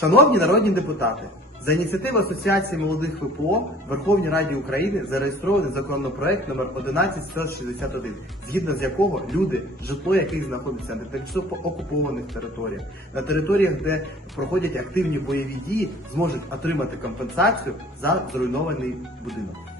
Шановні народні депутати, за ініціативи Асоціації молодих ВПО в Верховній Раді України зареєстрований законопроект номер 11161, згідно з якого люди, житло яких знаходиться на тимчасово окупованих територіях, на територіях, де проходять активні бойові дії, зможуть отримати компенсацію за зруйнований будинок.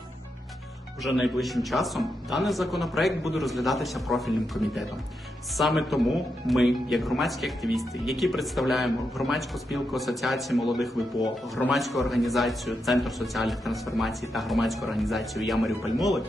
Вже найближчим часом даний законопроект буде розглядатися профільним комітетом. Саме тому ми, як громадські активісти, які представляємо громадську спілку асоціації молодих ВПО, громадську організацію Центр соціальних трансформацій та громадську організацію Я Маріуполь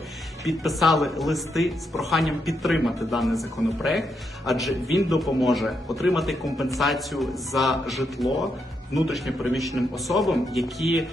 підписали листи з проханням підтримати даний законопроект, адже він допоможе отримати компенсацію за житло внутрішньо переміщеним особам, які е,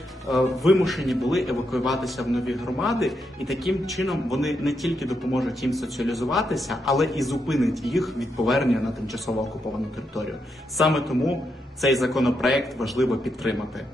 вимушені були евакуюватися в нові громади, і таким чином вони не тільки допоможуть їм соціалізуватися, але і зупинить їх від повернення на тимчасово окуповану територію. Саме тому цей законопроект важливо підтримати.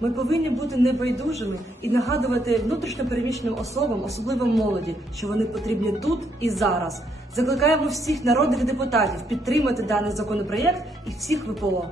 Ми повинні бути небайдужими і нагадувати внутрішньопереміщеним особам, особливо молоді, що вони потрібні тут і зараз. Закликаємо всіх народних депутатів підтримати даний законопроєкт і всіх ВПО.